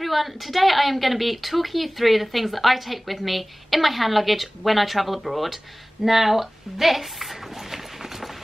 everyone, today I am going to be talking you through the things that I take with me in my hand luggage when I travel abroad. Now this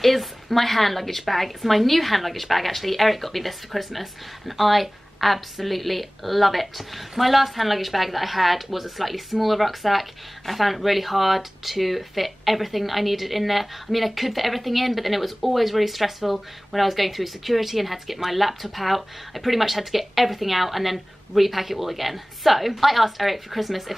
is my hand luggage bag, it's my new hand luggage bag actually, Eric got me this for Christmas and I absolutely love it. My last hand luggage bag that I had was a slightly smaller rucksack I found it really hard to fit everything I needed in there. I mean I could fit everything in but then it was always really stressful when I was going through security and had to get my laptop out. I pretty much had to get everything out and then repack it all again. So I asked Eric for Christmas if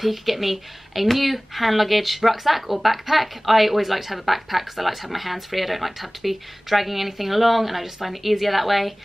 he could get me a new hand luggage rucksack or backpack. I always like to have a backpack because I like to have my hands free. I don't like to have to be dragging anything along and I just find it easier that way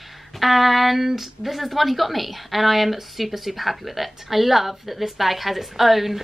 and this is the one he got me and I am super super happy with it. I love that this bag has its own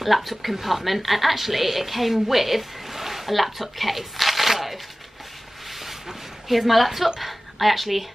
laptop compartment and actually it came with a laptop case so here's my laptop I actually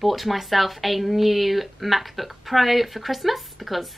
bought myself a new MacBook Pro for Christmas because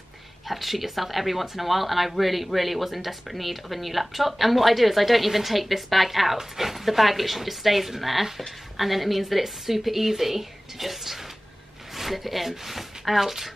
you have to treat yourself every once in a while and I really really was in desperate need of a new laptop and what I do is I don't even take this bag out it, the bag literally just stays in there and then it means that it's super easy to just slip it in, out,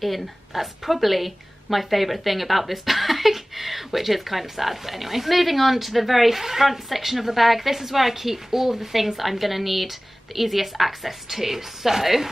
in. That's probably my favourite thing about this bag, which is kind of sad, but anyway. Moving on to the very front section of the bag, this is where I keep all the things that I'm going to need the easiest access to. So, I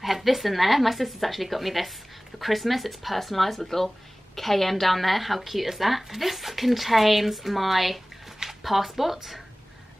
have this in there. My sister's actually got me this for Christmas. It's personalised with little KM down there. How cute is that? This contains my passport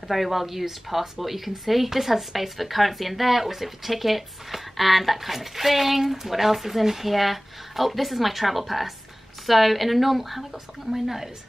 a very well used passport you can see. This has space for currency in there, also for tickets and that kind of thing. What else is in here? Oh, this is my travel purse. So in a normal, have I got something on my nose?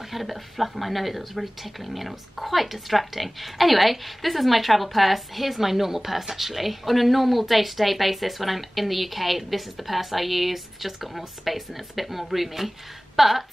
I felt like I had a bit of fluff on my nose. It was really tickling me and it was quite distracting. Anyway, this is my travel purse. Here's my normal purse actually. On a normal day-to-day -day basis when I'm in the UK, this is the purse I use. It's just got more space and it's a bit more roomy. But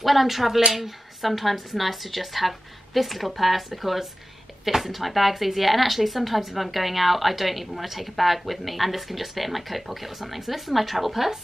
when I'm traveling, sometimes it's nice to just have this little purse because it fits into my bags easier and actually sometimes if I'm going out I don't even want to take a bag with me and this can just fit in my coat pocket or something so this is my travel purse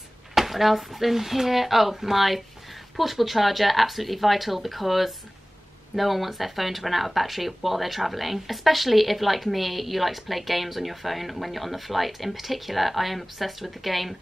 what else is in here oh my portable charger absolutely vital because no one wants their phone to run out of battery while they're traveling especially if like me you like to play games on your phone when you're on the flight in particular I am obsessed with the game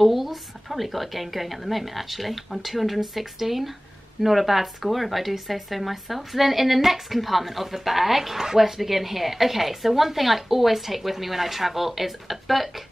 Ballz I've probably got a game going at the moment actually on 216 not a bad score if I do say so myself. So then in the next compartment of the bag, where to begin here? Okay, so one thing I always take with me when I travel is a book.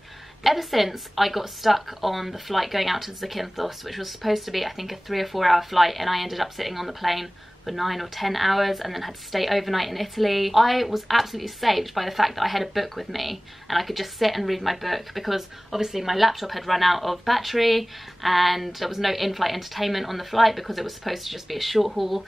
Ever since I got stuck on the flight going out to Zakynthos, which was supposed to be I think a three or four hour flight and I ended up sitting on the plane for nine or ten hours and then had to stay overnight in Italy. I was absolutely saved by the fact that I had a book with me and I could just sit and read my book because obviously my laptop had run out of battery and there was no in-flight entertainment on the flight because it was supposed to just be a short haul.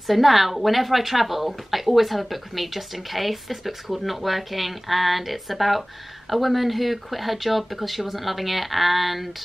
So now, whenever I travel, I always have a book with me just in case. This book's called Not Working and it's about a woman who quit her job because she wasn't loving it and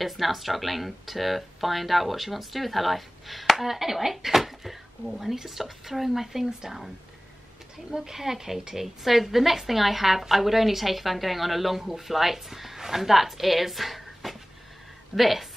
is now struggling to find out what she wants to do with her life. Uh, anyway, oh, I need to stop throwing my things down. Take more care, Katie. So the next thing I have, I would only take if I'm going on a long haul flight, and that is this.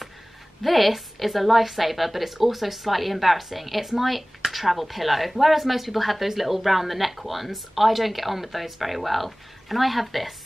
This is a lifesaver, but it's also slightly embarrassing. It's my travel pillow. Whereas most people have those little round the neck ones, I don't get on with those very well. And I have this,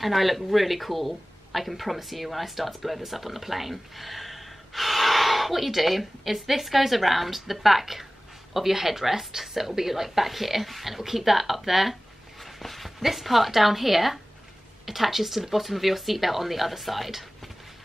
and I look really cool I can promise you when I start to blow this up on the plane. What you do is this goes around the back of your headrest, so it'll be like back here, and it'll keep that up there. This part down here attaches to the bottom of your seatbelt on the other side.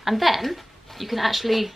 And then you can actually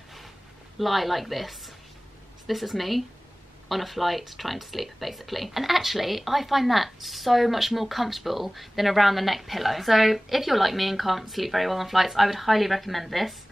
lie like this. So this is me on a flight trying to sleep basically actually I find that so much more comfortable than a round the neck pillow. So if you're like me and can't sleep very well on flights I would highly recommend this.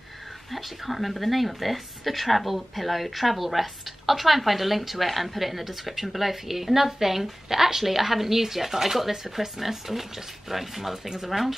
I actually can't remember the name of this. The travel pillow travel rest. I'll try and find a link to it and put it in the description below for you. Another thing that actually I haven't used yet but I got this for Christmas. Oh just throwing some other things around.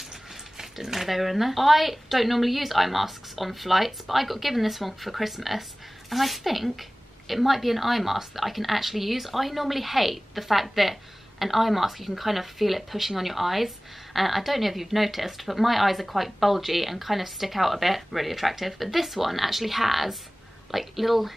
Didn't know they were in there. I don't normally use eye masks on flights, but I got given this one for Christmas, and I think it might be an eye mask that I can actually use. I normally hate the fact that an eye mask, you can kind of feel it pushing on your eyes. And I don't know if you've noticed, but my eyes are quite bulgy and kind of stick out a bit. Really attractive. But this one actually has like little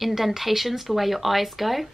indentations for where your eyes go.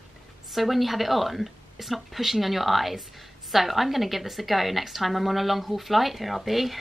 So when you have it on, it's not pushing on your eyes. So I'm going to give this a go next time I'm on a long haul flight. Here I'll be,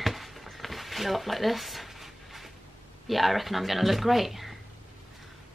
blow up like this. Yeah, I reckon I'm going to look great.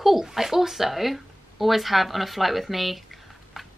I also always have on a flight with me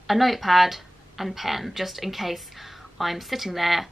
a notepad and pen, just in case I'm sitting there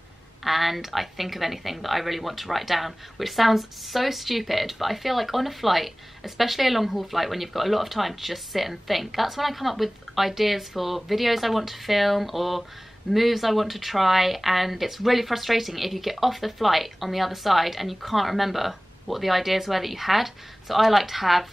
and I think of anything that I really want to write down, which sounds so stupid, but I feel like on a flight, especially a long haul flight when you've got a lot of time to just sit and think, that's when I come up with ideas for videos I want to film or moves I want to try and it's really frustrating if you get off the flight on the other side and you can't remember what the ideas were that you had. So I like to have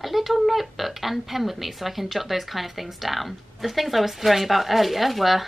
a little notebook and pen with me so I can jot those kind of things down. The things I was throwing about earlier were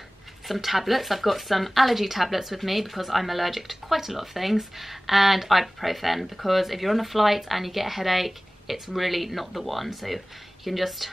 some tablets. I've got some allergy tablets with me because I'm allergic to quite a lot of things and ibuprofen because if you're on a flight and you get a headache it's really not the one so you can just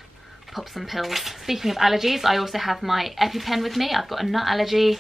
pop some pills. Speaking of allergies I also have my EpiPen with me. I've got a nut allergy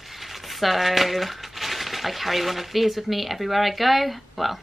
so I carry one of these with me everywhere I go. Well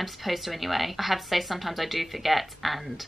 I'm supposed to anyway. I have to say sometimes I do forget and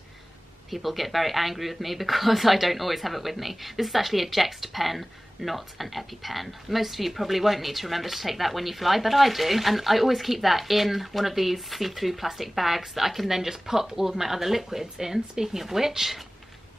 people get very angry with me because I don't always have it with me. This is actually a Jext pen not an EpiPen. Most of you probably won't need to remember to take that when you fly, but I do. And I always keep that in one of these see-through plastic bags that I can then just pop all of my other liquids in. Speaking of which,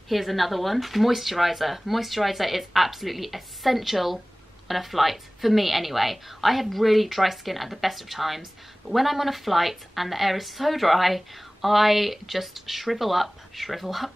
here's another one. Moisturizer. Moisturizer is absolutely essential on a flight, for me anyway. I have really dry skin at the best of times, but when I'm on a flight and the air is so dry, I just shrivel up, shrivel up,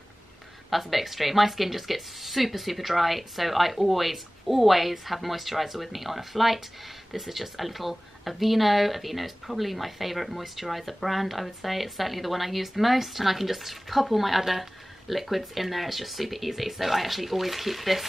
that's a bit extreme. My skin just gets super, super dry, so I always, always have moisturiser with me on a flight. This is just a little Aveeno. Aveeno is probably my favourite moisturiser brand, I would say. It's certainly the one I use the most, and I can just pop all my other liquids in there. It's just super easy, so I actually always keep this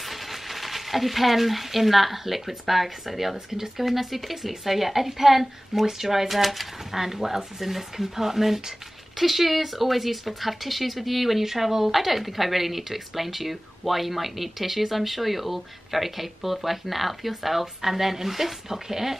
EpiPen in that liquids bag so the others can just go in there super easily. So yeah, EpiPen, moisturiser, and what else is in this compartment? Tissues, always useful to have tissues with you when you travel. I don't think I really need to explain to you why you might need tissues. I'm sure you're all very capable of working that out for yourselves. And then in this pocket,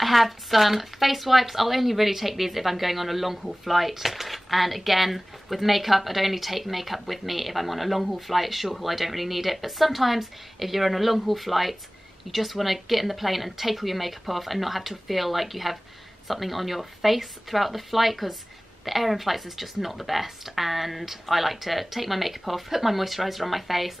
I have some face wipes. I'll only really take these if I'm going on a long haul flight. And again, with makeup, I'd only take makeup with me if I'm on a long haul flight. Short haul, I don't really need it. But sometimes if you're on a long haul flight, you just want to get in the plane and take all your makeup off and not have to feel like you have something on your face throughout the flight because the air in flights is just not the best and I like to take my makeup off, put my moisturiser on my face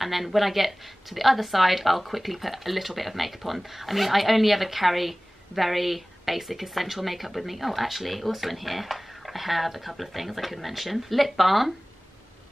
and then when I get to the other side I'll quickly put a little bit of makeup on. I mean I only ever carry very basic essential makeup with me. Oh actually also in here I have a couple of things I could mention. Lip balm,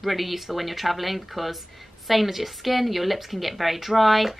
really useful when you're travelling because same as your skin, your lips can get very dry.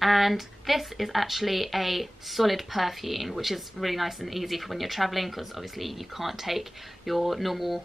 And this is actually a solid perfume which is really nice and easy for when you're traveling because obviously you can't take your normal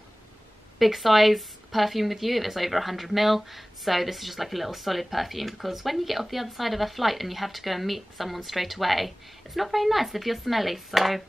big size perfume with you if it's over 100 mil. So this is just like a little solid perfume because when you get off the other side of a flight and you have to go and meet someone straight away it's not very nice if you're smelly. So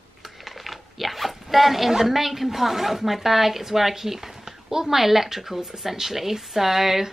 yeah then in the main compartment of my bag is where I keep all of my electricals essentially so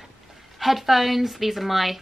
headphones these are my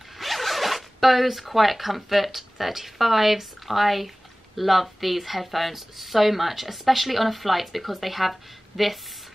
Bose Quiet Comfort 35s. I love these headphones so much, especially on a flight because they have this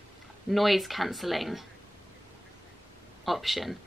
noise cancelling option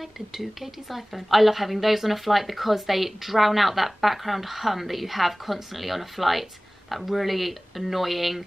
connected to Katie's iPhone. I love having those on a flight because they drown out that background hum that you have constantly on a flight. That really annoying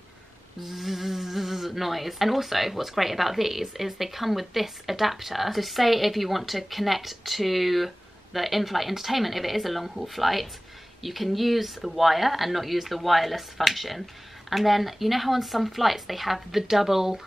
noise. And also what's great about these is they come with this adapter. So say if you want to connect to the in-flight entertainment, if it is a long haul flight, you can use the wire and not use the wireless function. And then you know how on some flights they have the double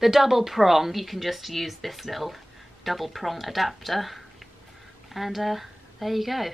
the double prong. You can just use this little double prong adapter. And uh, there you go.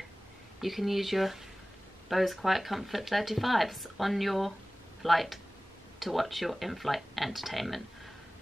You can use your Bose Quiet Comfort 35s on your flight to watch your in-flight entertainment.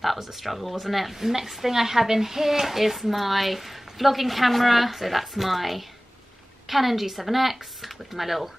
That was a struggle, wasn't it? Next thing I have in here is my vlogging camera. So that's my Canon G7X with my little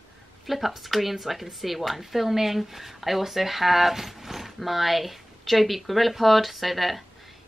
flip up screen so I can see what I'm filming. I also have my Joby GorillaPod so that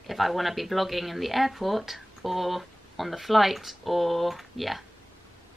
if I want to be vlogging in the airport or on the flight or yeah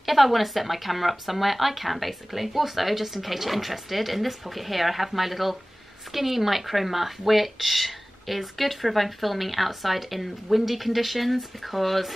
if I want to set my camera up somewhere I can basically. Also just in case you're interested in this pocket here I have my little skinny micro muff, which is good for if I'm filming outside in windy conditions because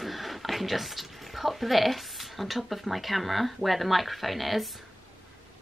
I can just pop this on top of my camera where the microphone is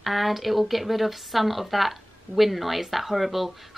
and it will get rid of some of that wind noise, that horrible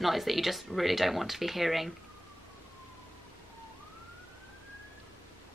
noise that you just really don't want to be hearing.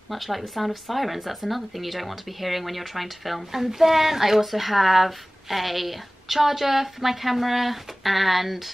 Much like the sound of sirens, that's another thing you don't want to be hearing when you're trying to film. And then I also have a charger for my camera and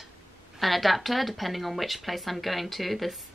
an adapter depending on which place I'm going to. This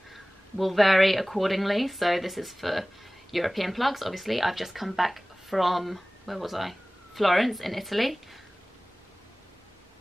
will vary accordingly. So this is for European plugs, obviously. I've just come back from, where was I? Florence in Italy.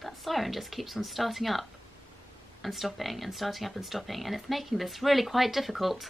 That siren just keeps on starting up and stopping and starting up and stopping and it's making this really quite difficult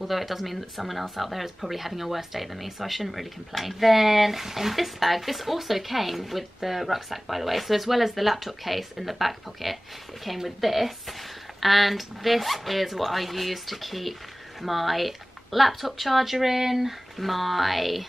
although it does mean that someone else out there is probably having a worse day than me, so I shouldn't really complain. Then in this bag, this also came with the rucksack, by the way, so as well as the laptop case in the back pocket, it came with this, and this is what I use to keep my laptop charger in, my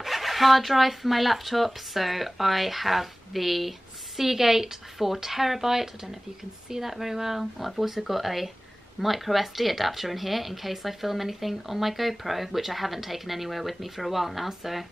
hard drive for my laptop, so I have the Seagate 4 terabyte. I don't know if you can see that very well. Oh, I've also got a micro SD adapter in here in case I film anything on my GoPro, which I haven't taken anywhere with me for a while now, so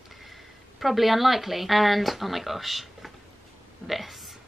probably unlikely. And, oh my gosh, this.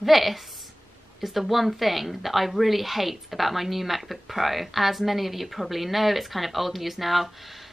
This is the one thing that I really hate about my new MacBook Pro. As many of you probably know, it's kind of old news now.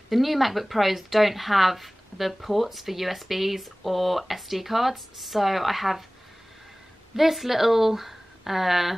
The new MacBook Pros don't have the ports for USBs or SD cards, so I have this little uh,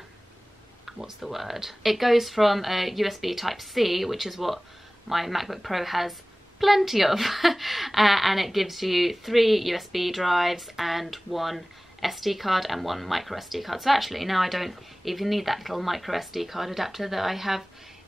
what's the word? It goes from a USB type C, which is what my MacBook Pro has plenty of, uh, and it gives you three USB drives and one SD card and one micro SD card. So actually now I don't even need that little micro SD card adapter that I have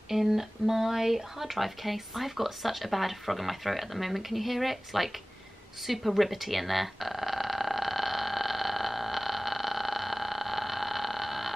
in my hard drive case. I've got such a bad frog in my throat at the moment. Can you hear it? It's like super ribbity in there. Uh...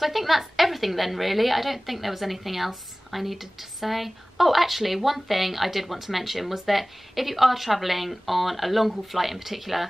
I think that's everything then really. I don't think there was anything else I needed to say. Oh, actually, one thing I did want to mention was that if you are travelling on a long haul flight in particular,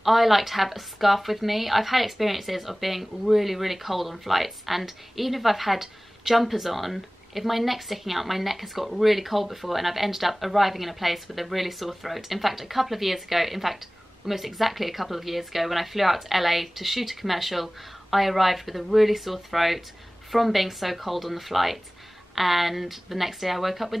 I like to have a scarf with me. I've had experiences of being really, really cold on flights and even if I've had jumpers on, if my neck's sticking out, my neck has got really cold before and I've ended up arriving in a place with a really sore throat. In fact, a couple of years ago, in fact, almost exactly a couple of years ago when I flew out to LA to shoot a commercial, I arrived with a really sore throat from being so cold on the flight and the next day I woke up with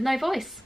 no voice.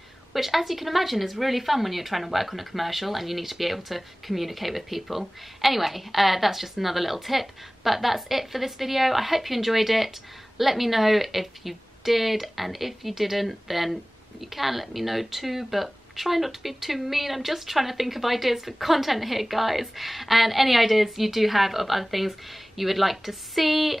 Which as you can imagine is really fun when you're trying to work on a commercial and you need to be able to communicate with people. Anyway, uh, that's just another little tip, but that's it for this video. I hope you enjoyed it. Let me know if you did and if you didn't then you can let me know too, but try not to be too mean. I'm just trying to think of ideas for content here, guys. And any ideas you do have of other things you would like to see.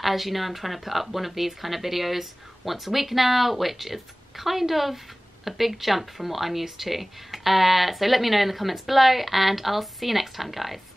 As you know, I'm trying to put up one of these kind of videos once a week now, which is kind of a big jump from what I'm used to. Uh, so let me know in the comments below and I'll see you next time, guys.